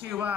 ชื่อว่า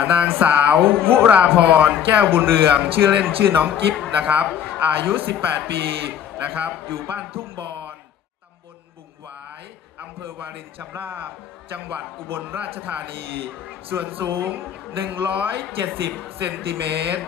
านางสาววุราพรแก้วบุญเรือง ชื่อเล่นชื่อน้องกิฟนะครับ อายุ 18 ปีนะครับ อยู่บ้านทุ่งบอนตำบลบุงหวายอำเภอวารินชำราบ จังหวัดอุบลราชธานี ส่วนสูง 170 เซนติเมตร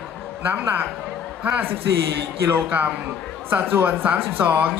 น้ำหนัก 54 กิโลกรัม สัดส่วน 32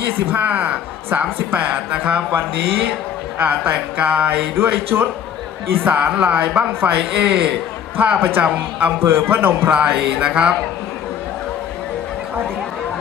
25 38 นะครับ วันนี้แต่งกายด้วยชุด อีสานลายบ้างไฟเอผ้าประจำอำเภอพนมไพรนะครับ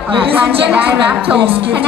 Ladies and gentlemen, please give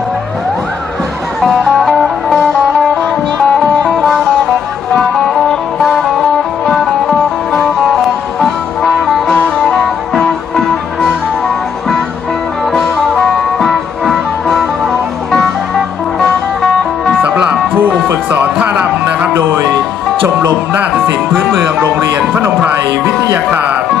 ชมรมนาฏศิลป์พื้นเมืองโรงเรียนพนมไพรวิทยาคารร้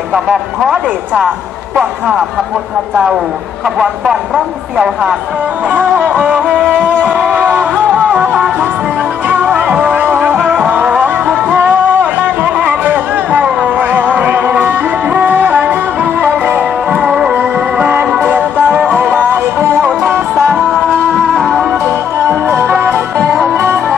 อยกระบอกขอเดชะกวดขาพระพุทธเจ้าขบวนบ่อนร่องเสียวหักโอ้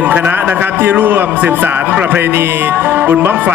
นึ่งคณะนะครับที่ร่วมสืบสารประเพณีบุญบั้งไฟ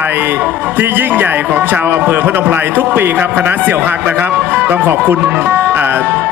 ที่ยิ่งใหญ่ของชาวอำเภอพนมไพรทุกปีครับคณะเสี่ยวฮักนะครับ ต้องขอบคุณ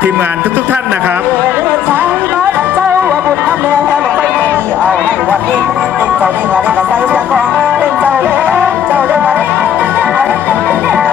ทีมงานทุกๆท่านนะครับก่อนวันนี้เด็กเจ้านี่มาส่เสื้อกเด็กเจ้าเด็กเจ้าเด็กมา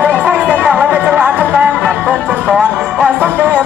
ได้ใส่เสื้อกองแล้วเป็นจังหวะทำกองกับเปิ้ลจุดก่อน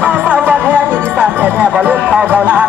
มาเศร้าก่อนแท้ที่ดิสันแท้แท้บ่ลืมเก่าเก่าล้า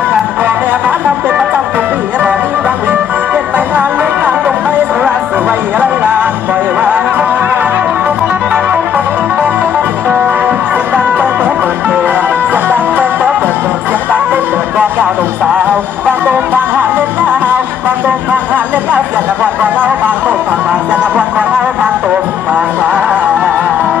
งบางหานเล่าวเสียงกระพอนของเราบางโตบางบางเสียงกระพอนของเราบางโตบางบาง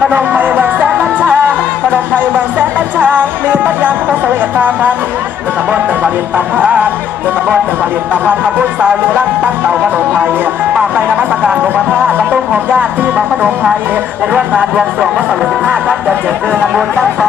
ขนมไทยบางแสนบัญชาขนมไทยบางแสนบัญชามีปัญญาขนมเสวยตาพันเดือดบอดเดือดบดินตาพันเดือดบอดเดือดบดินตาพันขบุญสาวลูลันตั้งเต่าขนมไทยป่าไปนมัสการหลวงพ่อท่ากระตุ้งของญาติที่บางขนมไทยในร่วมงานรวมสวงวัดสมุทรสิบห้าครับเดือนเจ็ดเดือนบุญตั้งใจ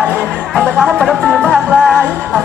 เอาไปเขาไปรับจีมากลายเอา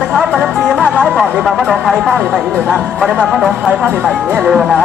ไปเขาไปรับจีมากลายก่อนที่บางขนมไทยผ้าใหม่เลยนะก่อนที่บางขนมไทยผ้าใหม่เนี่ยเลยนะ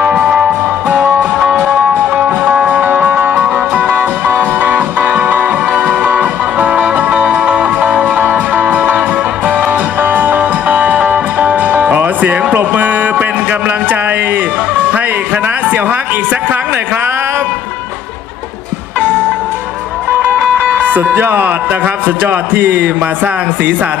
สุดยอดนะครับ สุดยอดที่มาสร้างสีสัน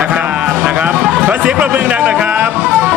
นะครับนะครับขอเสียงปรบมือดังน่อยครับ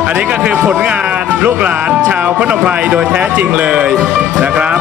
อันนี้ก็คือผลงานลูกหลานชาวพนมไพรโดยแท้จริงเลยนะครับ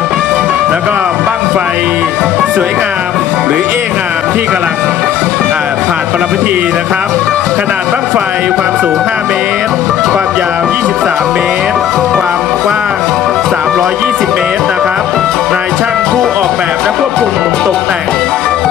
แล้วก็บั้งไฟสวยงามหรือเอ่งามที่กำลังอ่าผ่านประพิธีนะครับ ขนาดบั้งไฟความสูง 5 เมตร ความยาว 23 เมตร ความกว้าง 320 เมตรนะครับนายช่าง แบบและควบคุมตกแต่ง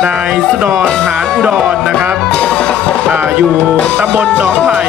นายสุดรหานอุดรนะครับออยู่ตำบลหนองไผ่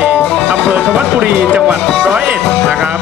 อำเภอธวัชบุรีจังหวัดร้อยเอ็ดนะครับ